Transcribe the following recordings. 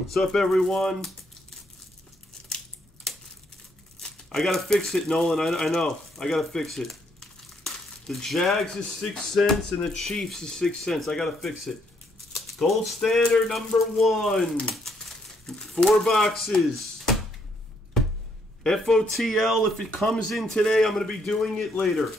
What's up, everyone? I gotta fix it, Nolan. I, I know. I gotta fix it. The Jags is six cents and the Chiefs is six cents. I gotta fix it. Gold standard number one. Four boxes. FOTL, if it comes in today, I'm gonna be doing it later.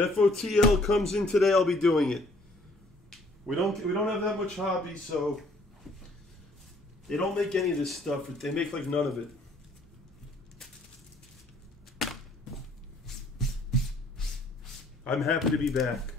If FOTL comes in today, I'll be doing it. We don't we don't have that much hobby, so they don't make any of this stuff. They make like none of it. I'm happy to be back.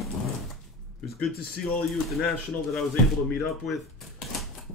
It was good to see all of you at the National that I was able to meet up with.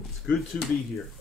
It's good to be here.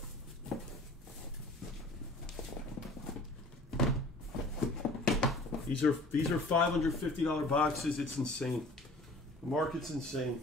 These are these are $550 boxes. It's insane. The market's insane.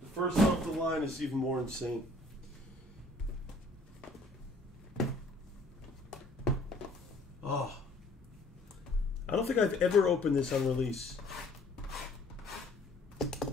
The first off the line is even more insane. Oh. I don't think I've ever opened this on release.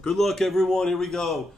Good luck, everyone. Here we go.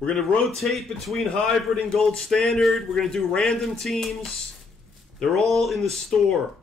We're going to rotate between hybrid and gold standard. We're going to do random teams. They're all in the store.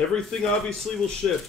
Everything obviously will ship.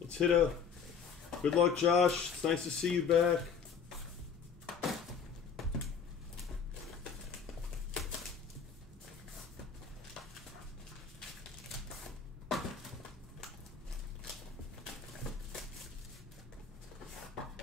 Let's hit a good luck, Josh. It's nice to see you back.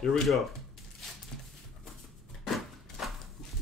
Here we go.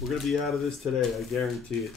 We're going to be out of this today, I guarantee it.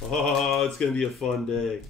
Oh, it's going to be a fun day.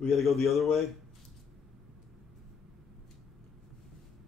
We got to go the other way.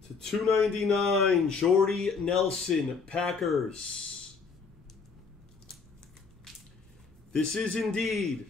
To 299, Jordy Nelson, Packers. This is indeed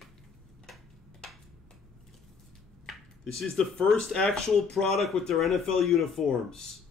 This is the first actual product with their NFL uniforms.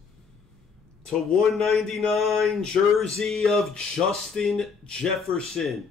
To 199 jersey of Justin Jefferson.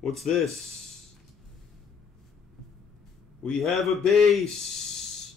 What's this? We have a base.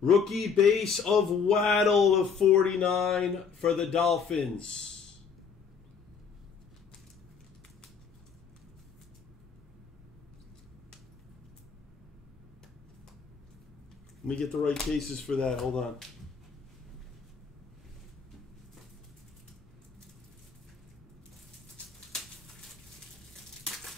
Rookie base of Waddle of 49 for the Dolphins. Let me get the right cases for that. Hold on.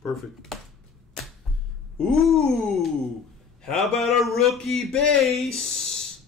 Perfect. Ooh, how about a rookie base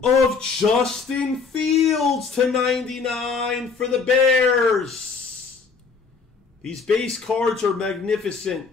of Justin Fields to 99 for the Bears? These base cards are magnificent.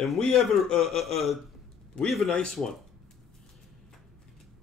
And we have a, a, a, we have a nice one.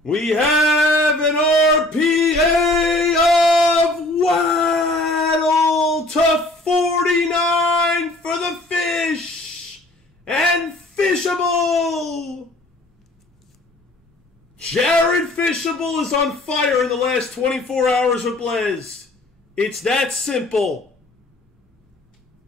We have an RPA of Waddle to 49 for the fish and Fishable. Jared Fishable is on fire in the last 24 hours with Blez. It's that simple.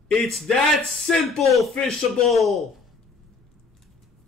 It's that simple, fishable.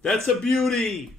That's a beauty.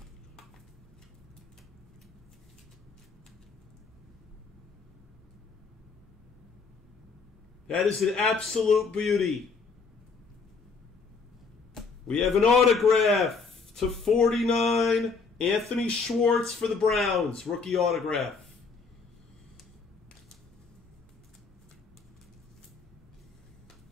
That is an absolute beauty. We have an autograph to 49, Anthony Schwartz for the Browns, rookie autograph.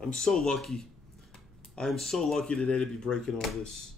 I'm so lucky. I am so lucky today to be breaking all this.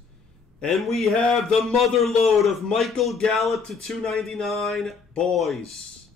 And we have the mother load of Michael Gallup to 299 boys.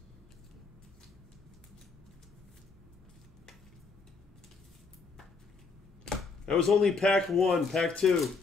That was only pack one, pack two.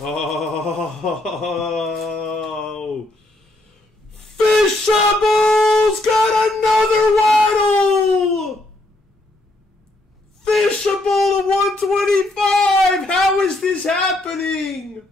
Oh, Fishable's got another waddle. Fishable to 125. How is this happening?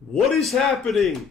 What is happening?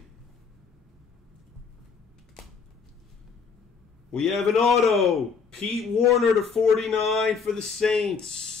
We have an auto. Pete Werner to 49 for the Saints.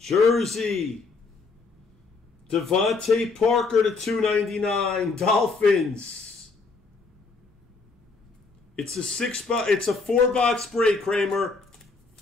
Jersey. DeVante Parker to 299. Dolphins. It's a six box. It's a four box break, Kramer.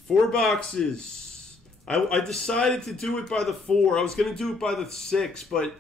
Four boxes. I, I decided to do it by the four. I was going to do it by the six, but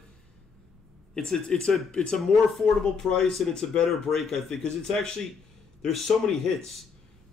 it's a it's a it's a more affordable price and it's a better break, I think, because it's actually there's so many hits.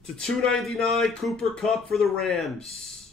To 299 Cooper Kupp for the Rams.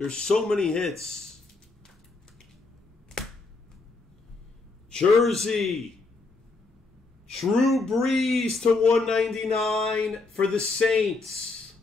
There's so many hits. Jersey. Drew Brees to 199 for the Saints.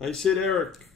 I said Eric.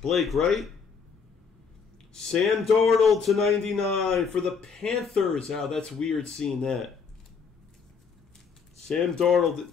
Blake, right? Sam Darnold to 99 for the Panthers. Wow, that's weird seeing that. Sam Darnold,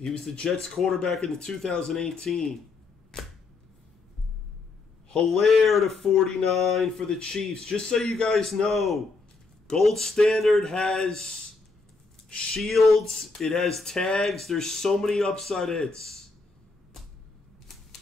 he was the Jets quarterback in the 2018. Helaire to 49 for the Chiefs. Just so you guys know, Gold Standard has shields, it has tags. There's so many upside hits.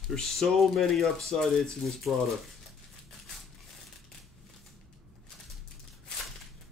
There's so many upside hits in this product.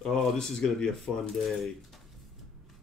Oh, this is going to be a fun day.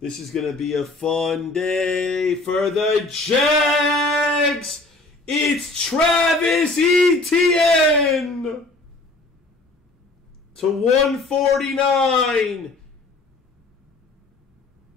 This is going to be a fun day for the Jags. It's Travis Etienne to 149.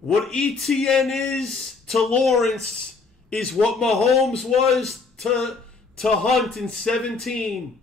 What Etienne is to Lawrence is what Mahomes was to, to Hunt in 17.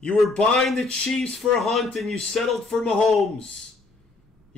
You were buying the Chiefs for Hunt and you settled for Mahomes.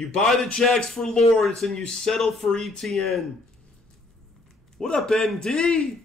You buy the Jags for Lawrence and you settle for ETN. What up, MD?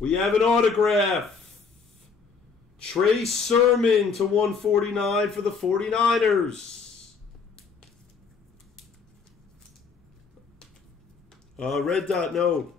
We have an autograph. Trey Sermon to 149 for the 49ers. Uh, red dot, no.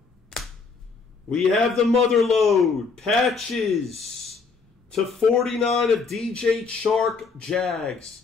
We have the mother load. Patches to 49 of DJ Chark Jags.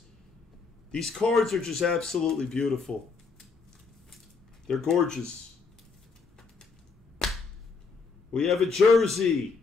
These cards are just absolutely beautiful. They're gorgeous. We have a jersey.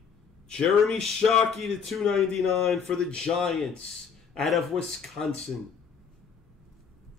Jeremy Shockey to 299 for the Giants out of Wisconsin.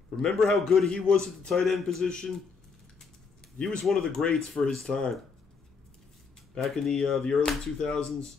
Remember how good he was at the tight end position? He was one of the greats for his time. Back in the uh, the early 2000s.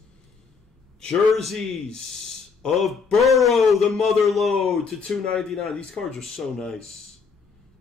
Jerseys of Burrow, the mother load to 299. These cards are so nice.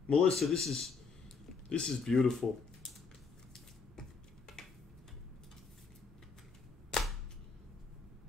Melissa, this is this is beautiful.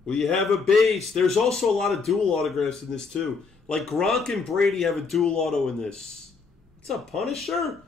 We have a base. There's also a lot of dual autographs in this too. Like Gronk and Brady have a dual auto in this. It's a Punisher.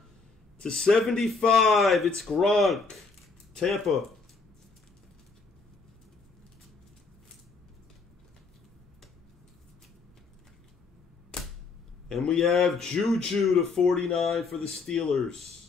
To 75. It's Gronk. Tampa. And we have Juju to 49 for the Steelers.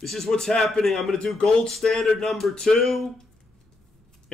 This is what's happening. I'm going to do gold standard number two.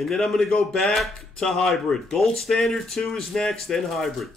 And then I'm going to go back to hybrid. Gold standard 2 is next, then hybrid.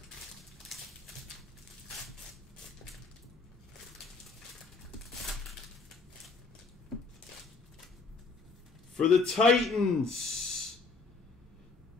For the Titans,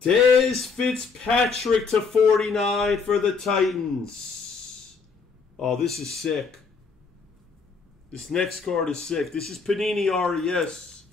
Dez Fitzpatrick to 49 for the Titans. Oh, this is sick. This next card is sick. This is Panini RES.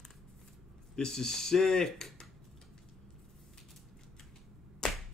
This is sick.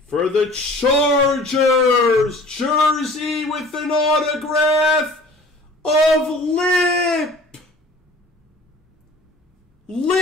For the Chargers, jersey with an autograph of Lip. Lip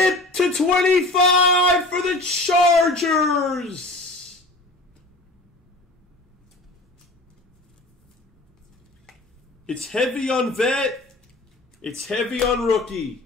to 25 for the Chargers. It's heavy on vet. It's heavy on rookie.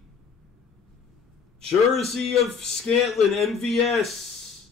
Jersey of Scantling, MVS.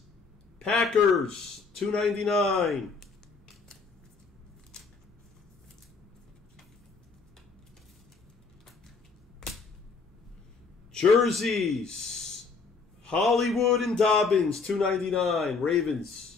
Packers, 299. Jerseys. Hollywood and Dobbins, 299. Ravens.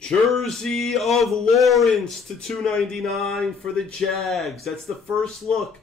Jersey of Lawrence to 299 for the Jags. That's the first look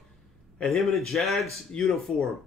at him in a Jags uniform.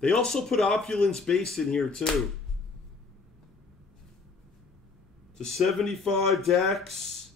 They also put Opulence base in here too. To 75 Dax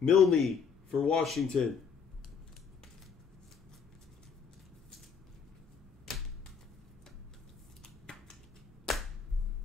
Milne for Washington.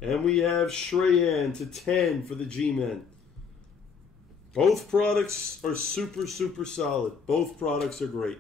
And we have Strahan to 10 for the G-Men. Both products are super, super solid. Both products are great.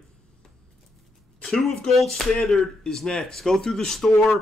Two of Gold Standard is next. Go through the store.